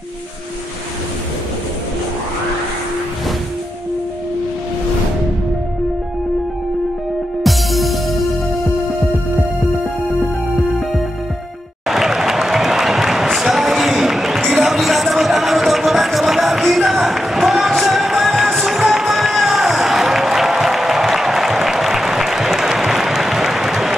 Sekali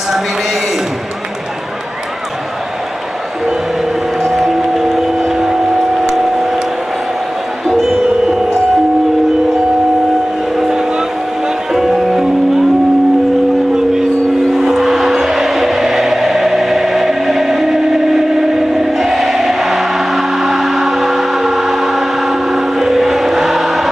Mas Aminei.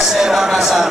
PSM Makassar.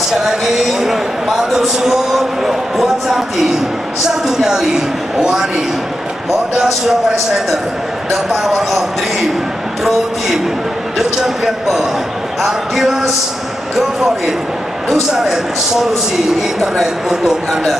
Sekali lagi, matur suwun buat sakti, satu nyali, wani, Moda Surabaya Center, the power of dream, pro team, the champion power, Ardilas, go for it, Nusaret, solusi internet untuk Anda.